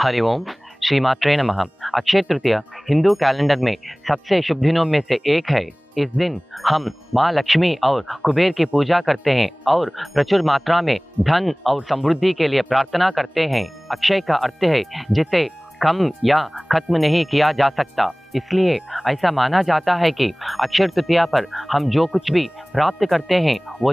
हरिओम श्री मात्रे नमः। अक्षय तृतीया, हिंदू कैलेंडर में सबसे शुभ दिनों में से एक है। इस दिन हम माँ लक्ष्मी और कुबेर की पूजा करते हैं और प्रचुर मात्रा में धन और समृद्धि के लिए प्रार्थना करते हैं। अक्षय का अर्थ है जिसे कम या खत्म नहीं किया जा सकता। इसलिए ऐसा माना जाता है कि अक्षय तृतीया पर हम जो कुछ भी प्राप्त करते हैं, वो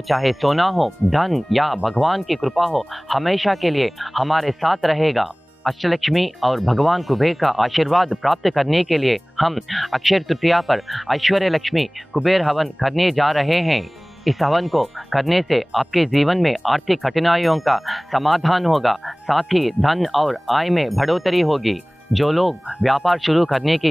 चाहे सोना हो, धन या भगवान की कृपा हो, हमेशा के लिए हमारे साथ रहेगा। अष्टलक्ष्मी और भगवान कुबेर का आशीर्वाद प्राप्त करने के लिए हम अक्षय तृतीया पर ऐश्वर्य लक्ष्मी कुबेर हवन करने जा रहे हैं। इस हवन को करने से आपके जीवन में आर्थिक कठिनाइयों का समाधान होगा, साथ ही धन और आय में बढ़ोतरी होगी। जो लोग व्यापार शुरू करने की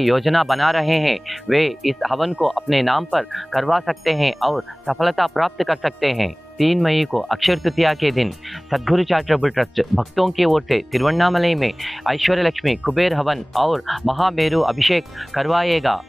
योजना बना रहे हैं, वे इस हवन को अपने नाम पर करवा सकते हैं और सफलता प्राप्त कर सकते हैं। तीन मई को अक्षय तृतीया के दिन सदगुरु चैरिटेबल ट्रस्ट भक्तों की ओर से तिरुवन्नामलई में ऐश्वर्य लक्ष्मी कुबेर हवन और महामेरु अभिषेक करवाएगा।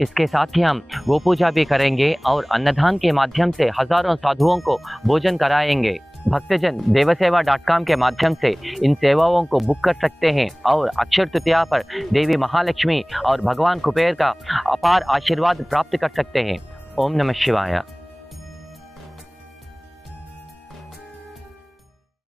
इसके साथ ही हम गो पूजा भी करेंगे और अन्नदान के माध्यम से हज़ारों साधुओं को भोजन कराएँगे। भक्तजन देवसेवा डॉट कॉम के माध्यम से इन सेवाओं को बुक कर सकते हैं और अक्षर तृतीया पर देवी महालक्ष्मी और भगवान कुबेर का अपार आशीर्वाद प्राप्त कर सकते हैं। ओम नमः शिवाय।